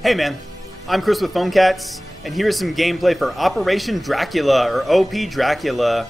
Hey man, I'm Chris with PhoneCats, and here's some gameplay for Operation Dracula, or OP Dracula.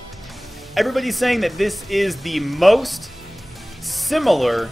Everybody's saying that this is the most similar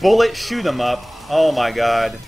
bullet shoot 'em up, oh my god,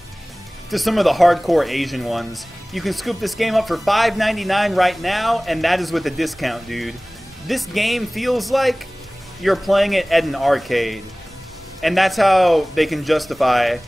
to some of the hardcore Asian ones. You can scoop this game up for $5.99 right now, and that is with a discount, dude. This game feels like you're playing it at an arcade. And that's how they can justify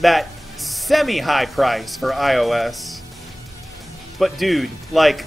that semi high price for iOS. But dude, like,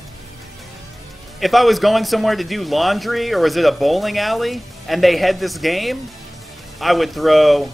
if I was going somewhere to do laundry or was it a bowling alley and they had this game, I would throw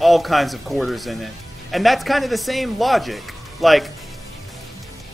all kinds of quarters in it. And that's kind of the same logic. Like,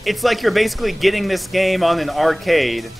it's like you're basically getting this game on an arcade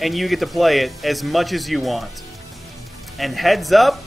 and you get to play it as much as you want. And heads up,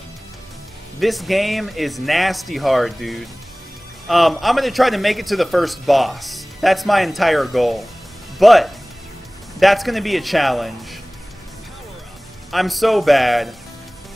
this game is nasty hard, dude. Um, I'm going to try to make it to the first boss. That's my entire goal. But, that's going to be a challenge. I'm so bad.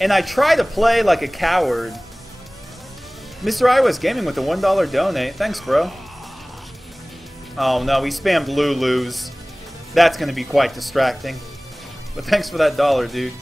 And I try to play like a coward. Mr. Iwas Gaming with a $1 donate. Thanks, bro. Oh no, he spammed Lulu's. That's going to be quite distracting. But thanks for that dollar, dude.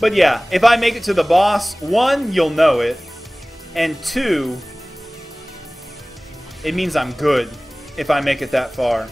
But yeah, if I make it to the boss, one, you'll know it. And two, it means I'm good if I make it that far.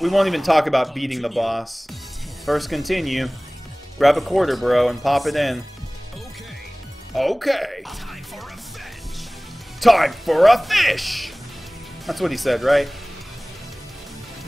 We won't even talk about beating the boss. First continue. Grab a quarter, bro, and pop it in. Okay. Time for a fish. Time for a fish! That's what he said, right?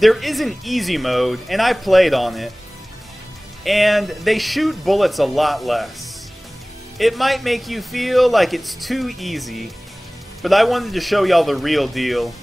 There is an easy mode, and I played on it. And they shoot bullets a lot less. It might make you feel like it's too easy, but I wanted to show y'all the real deal.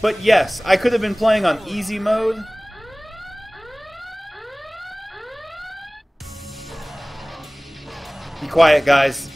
But yes, I could have been playing on easy mode. Be quiet, guys.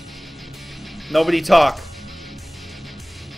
Nobody talk.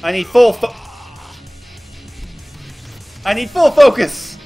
I need full fo I need full focus!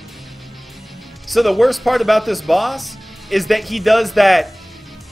So the worst part about this boss is that he does that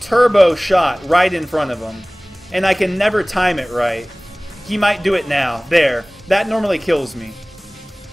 turbo shot right in front of him. And I can never time it right. He might do it now. There. That normally kills me.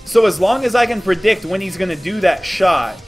So as long as I can predict when he's going to do that shot,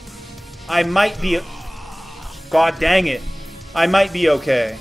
I might be... God dang it. I might be okay.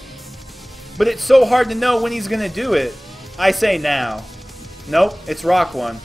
But it's so hard to know when he's going to do it. I say now. Nope, it's Rock One.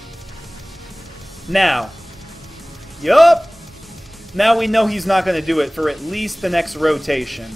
Now. Yup. Now we know he's not going to do it for at least the next rotation.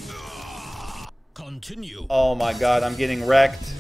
Continue. Oh my god, I'm getting wrecked.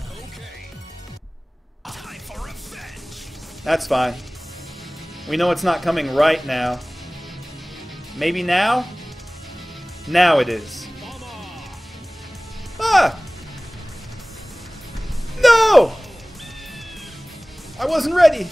That's fine. We know it's not coming right now. Maybe now? Now it is. Ah! No! I wasn't ready.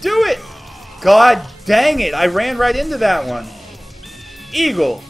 Do it! God dang it, I ran right into that one. Eagle.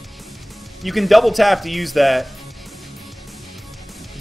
You can double tap to use that.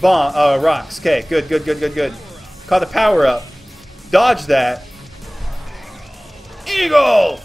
Bomb, uh, rocks. Okay, good, good, good, good, good. Caught the power up. Dodge that. Eagle!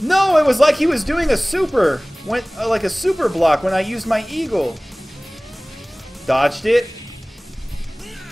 No, it was like he was doing a super. Went uh, like a super block when I used my eagle. Dodged it.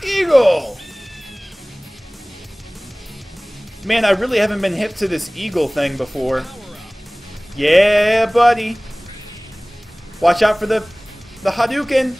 Eagle! Man, I really haven't been hip to this eagle thing before. Yeah, buddy. Watch out for the the Hadouken.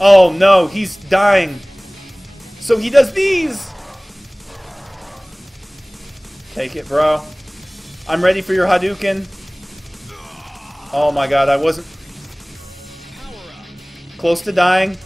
Oh no, he's dying. So he does these. Take it, bro. I'm ready for your Hadouken. Oh my god, I wasn't close to dying.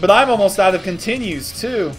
But I'm almost out of continues, too.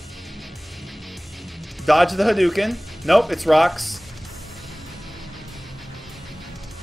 Dodge the Hadouken. Nope, it's rocks.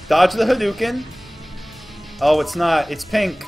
Dodge the Hadouken. Oh, it's not. It's pink.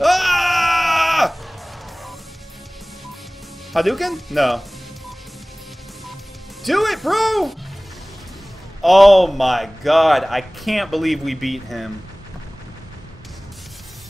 Ah! Hadouken? No. Do it, bro! Oh my god, I can't believe we beat him.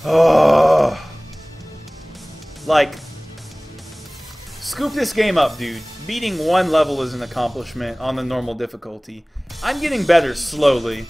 Oh. Like, scoop this game up, dude. Beating one level is an accomplishment on the normal difficulty. I'm getting better slowly.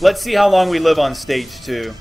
Let's see how long we live on stage 2.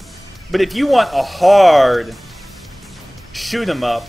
But if you want a hard, shoot 'em up.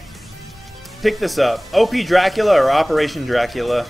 Pick this up. OP Dracula or Operation Dracula?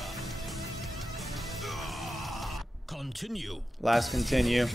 Continue. Last continue.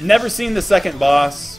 Never seen the second boss.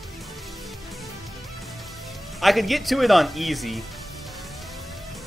I could get to it on easy.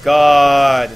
God.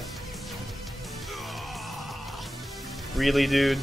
Really, dude?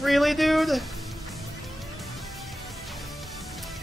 Really, dude?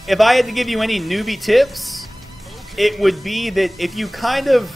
If I had to give you any newbie tips, it would be that if you kind of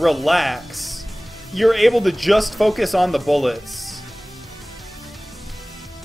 relax, you're able to just focus on the bullets.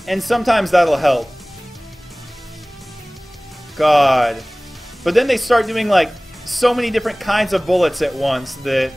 And sometimes that'll help. God. But then they start doing like so many different kinds of bullets at once that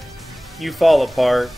you fall apart.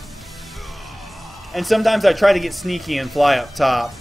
And sometimes I try to get sneaky and fly up top.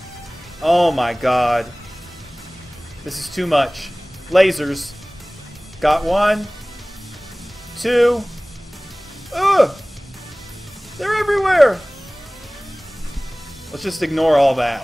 Oh my god. This is too much. Lasers. Got one. Two. Ugh! They're everywhere! Let's just ignore all that.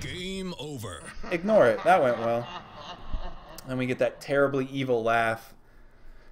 Game over. Ignore it. That went well. And we get that terribly evil laugh.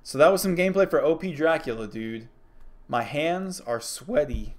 So that was some gameplay for OP Dracula, dude. My hands are sweaty.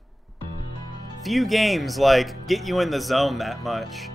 Few games, like, get you in the zone that much.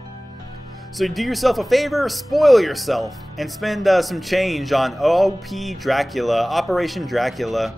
So do yourself a favor, spoil yourself, and spend uh, some change on OP Dracula, Operation Dracula.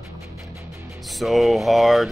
So hard.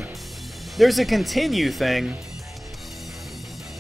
There's a continue thing,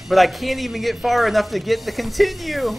but I can't even get far enough to get the continue.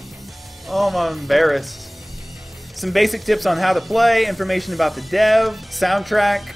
Oh, I'm embarrassed. Some basic tips on how to play, information about the dev, soundtrack,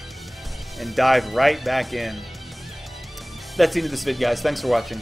and dive right back in. That's the end of this vid, guys. Thanks for watching.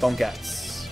Phone Cats.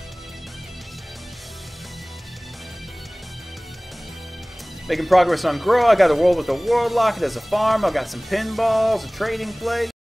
Making progress on Grow. I got a world with a Warlock. It has a farm. I got some pinballs, a trading place.